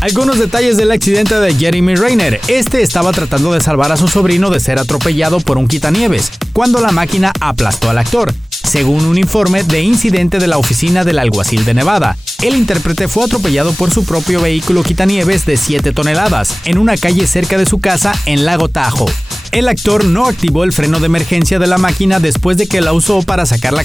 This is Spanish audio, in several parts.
Algunos detalles del accidente de Jeremy Rayner. Este estaba tratando de salvar a su sobrino de ser atropellado por un quitanieves, cuando la máquina aplastó al actor. Según un informe de incidente de la oficina del alguacil de Nevada, el intérprete fue atropellado por su propio vehículo quitanieves de 7 toneladas en una calle cerca de su casa en Lago Tahoe. El actor no activó el freno de emergencia de la máquina después de que la usó para sacar la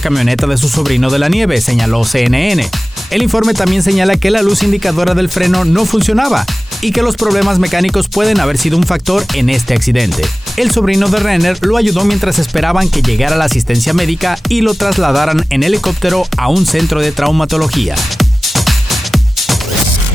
camioneta de su sobrino de la nieve, señaló CNN. El informe también señala que la luz indicadora del freno no funcionaba y que los problemas mecánicos pueden haber sido un factor en este accidente. El sobrino de Renner lo ayudó mientras esperaban que llegara la asistencia médica y lo trasladaran en helicóptero a un centro de traumatología.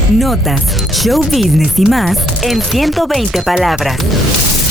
Notas, show business y más en 120 palabras.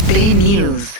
News.